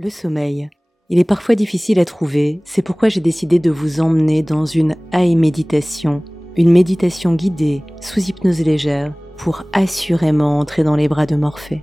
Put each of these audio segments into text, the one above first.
Le sommeil. Il est parfois difficile à trouver, c'est pourquoi j'ai décidé de vous emmener dans une high méditation, une méditation guidée, sous hypnose légère, pour assurément entrer dans les bras de Morphée.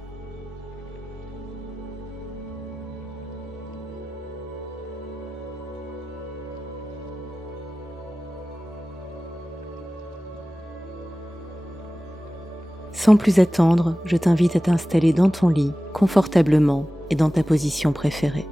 Sans plus attendre, je t'invite à t'installer dans ton lit, confortablement et dans ta position préférée.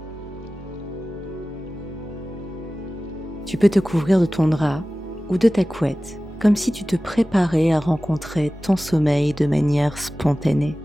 Tu peux te couvrir de ton drap ou de ta couette, comme si tu te préparais à rencontrer ton sommeil de manière spontanée.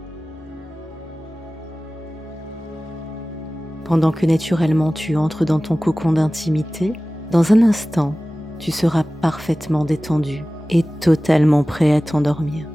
Pendant que naturellement tu entres dans ton cocon d'intimité, dans un instant, tu seras parfaitement détendu et totalement prêt à t'endormir.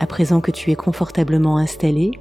À présent que tu es confortablement installé,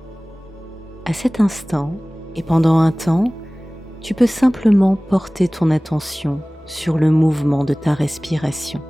à cet instant et pendant un temps, tu peux simplement porter ton attention sur le mouvement de ta respiration.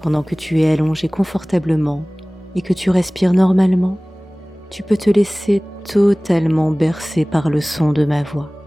Pendant que tu es allongé confortablement et que tu respires normalement, tu peux te laisser totalement bercer par le son de ma voix.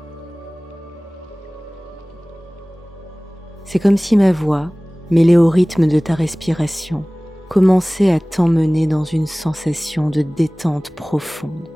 C'est comme si ma voix, mêlée au rythme de ta respiration, commençait à t'emmener dans une sensation de détente profonde.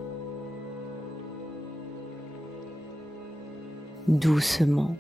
Doucement,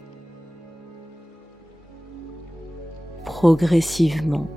progressivement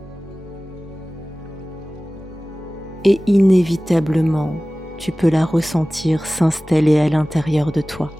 et inévitablement, tu peux la ressentir s'installer à l'intérieur de toi.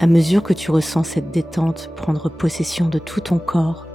À mesure que tu ressens cette détente prendre possession de tout ton corps,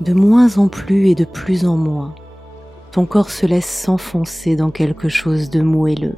de moins en plus et de plus en moins, ton corps se laisse s'enfoncer dans quelque chose de moelleux.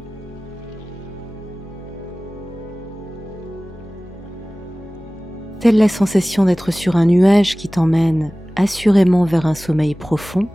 Telle la sensation d'être sur un nuage qui t'emmène assurément vers un sommeil profond,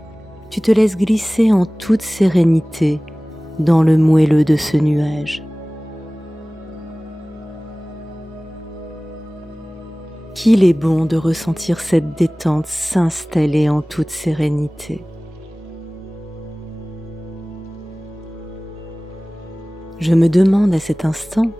tu te laisses glisser en toute sérénité dans le moelleux de ce nuage. Qu'il est bon de ressentir cette détente s'installer en toute sérénité. Je me demande à cet instant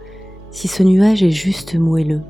si ce nuage est juste moelleux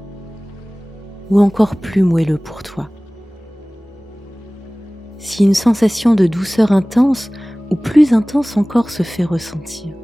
ou encore plus moelleux pour toi. Si une sensation de douceur intense ou plus intense encore se fait ressentir.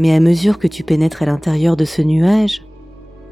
Mais à mesure que tu pénètres à l'intérieur de ce nuage,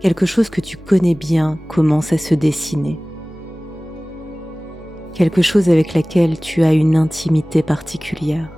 quelque chose que tu connais bien commence à se dessiner. Quelque chose avec laquelle tu as une intimité particulière.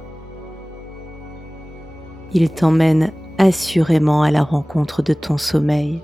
Il t'emmène assurément à la rencontre de ton sommeil.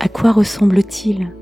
À quoi ressemble-t-il?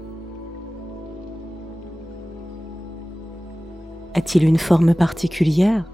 A-t-il une forme particulière?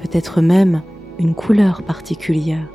Peut-être même une couleur particulière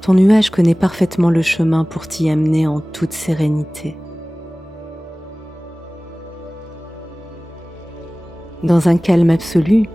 Ton nuage connaît parfaitement le chemin pour t'y amener en toute sérénité. Dans un calme absolu,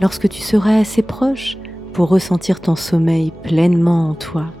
lorsque tu seras assez proche pour ressentir ton sommeil pleinement en toi,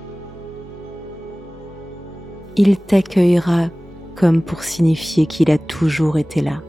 il t'accueillera comme pour signifier qu'il a toujours été là.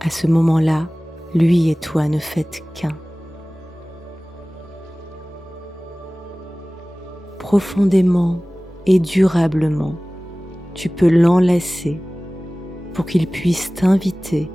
À ce moment-là, lui et toi ne faites qu'un. Profondément et durablement, tu peux l'enlacer pour qu'il puisse t'inviter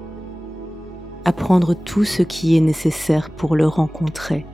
à prendre tout ce qui est nécessaire pour le rencontrer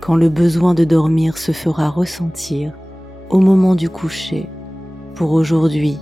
quand le besoin de dormir se fera ressentir au moment du coucher, pour aujourd'hui,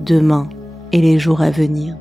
demain et les jours à venir.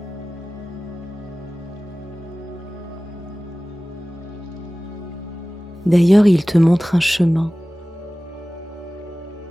D'ailleurs, il te montre un chemin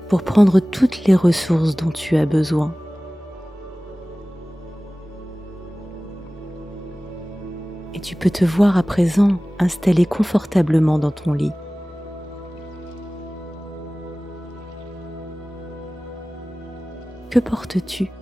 pour prendre toutes les ressources dont tu as besoin. Tu peux te voir à présent installé confortablement dans ton lit. Que portes-tu?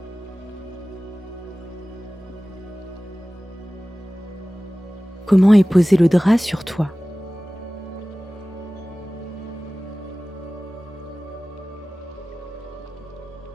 Comment est posé le drap sur toi?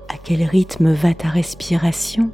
À quel rythme va ta respiration?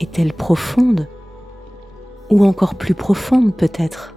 Est-elle profonde? Ou encore plus profonde peut-être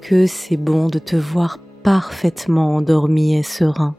Que c'est bon de te voir parfaitement endormi et serein.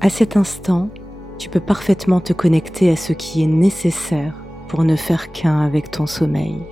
À cet instant, tu peux parfaitement te connecter à ce qui est nécessaire pour ne faire qu'un avec ton sommeil.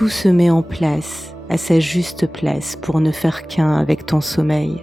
Tout se met en place à sa juste place pour ne faire qu'un avec ton sommeil.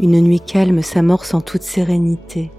Une nuit calme s'amorce en toute sérénité.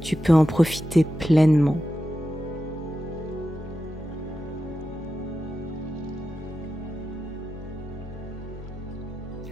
Tu peux en profiter pleinement.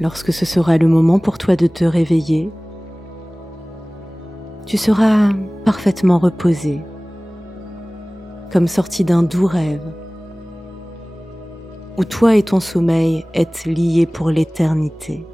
Lorsque ce sera le moment pour toi de te réveiller, tu seras parfaitement reposé, comme sorti d'un doux rêve, où toi et ton sommeil êtes liés pour l'éternité.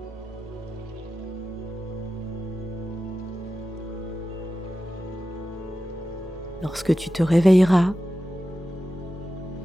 Lorsque tu te réveilleras,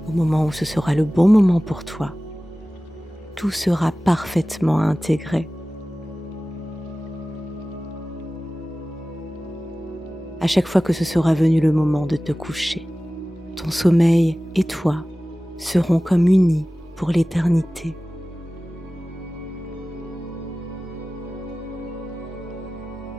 au moment où ce sera le bon moment pour toi, tout sera parfaitement intégré. À chaque fois que ce sera venu le moment de te coucher, ton sommeil et toi seront comme unis pour l'éternité.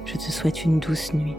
Je te souhaite une douce nuit.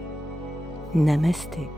Namasté.